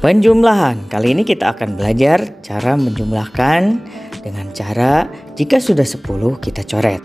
Penjumlahan. Kali ini kita akan belajar cara menjumlahkan dengan cara jika sudah 10 kita coret.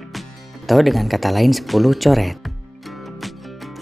Atau dengan kata lain 10 coret.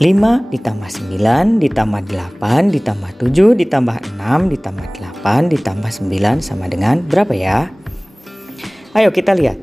5 ditambah 9 ditambah 8 ditambah 7 ditambah 6 ditambah 8 ditambah 9 sama dengan berapa ya? Ayo kita lihat.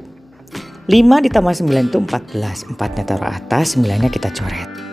5 ditambah 9 itu 14. 4-nya taruh atas, 9-nya kita coret.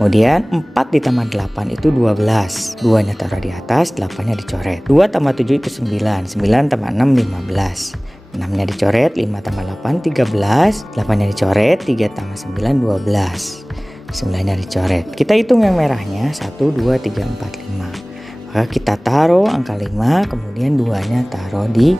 Kemudian 4 ditambah 8 itu 12. 2-nya taruh di atas, 8-nya dicoret. 2 tambah 7 itu 9. 9 tambah 6 15. 6-nya dicoret, 5 tambah 8 13. 8-nya dicoret, 3 tambah 9 12. 9-nya dicoret. Kita hitung yang merahnya 1 2 3 4 5. Maka kita taruh angka 5, kemudian 2-nya taruh di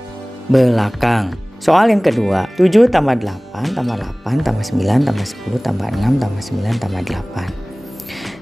belakang. Soal yang kedua, 7 tambah 8 tambah 8 tambah 9 tambah 10 tambah 6 tambah 9 tambah 8.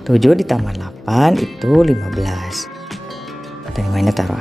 7 ditambah 8 itu 15 5 nya taruh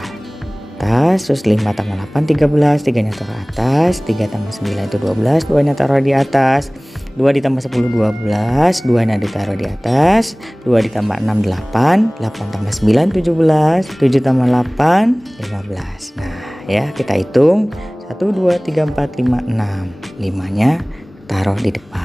atas terus 5 tambah 8 13 3 nya taruh atas 3 tambah 9 itu 12 2 nya taruh di atas. 2 ditambah 10 12 2 nya ditaruh di atas. 2 ditambah 6 8 8 tambah 9 17 7 tambah 8 15 nah ya kita hitung. 1 2 3 4 5 6 5 nya taruh di depan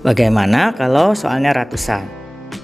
Bagaimana kalau soalnya ratusan?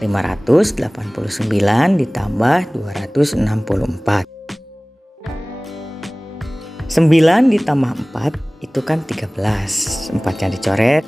589 ditambah 264. 9 ditambah 4 itu kan 13. 4 nya dicoret,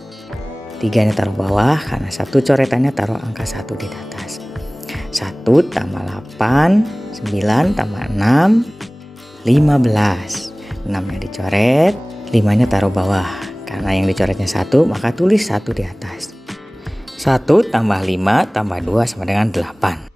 3 nya taruh bawah karena satu coretannya taruh angka 1 di atas. 1 tambah 8, 9 tambah 6, 15. 6 nya dicoret, 5 nya taruh bawah karena yang dicoretnya satu, maka tulis satu di atas. 1 tambah 5 tambah 2 sama dengan 8.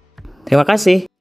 Terima kasih.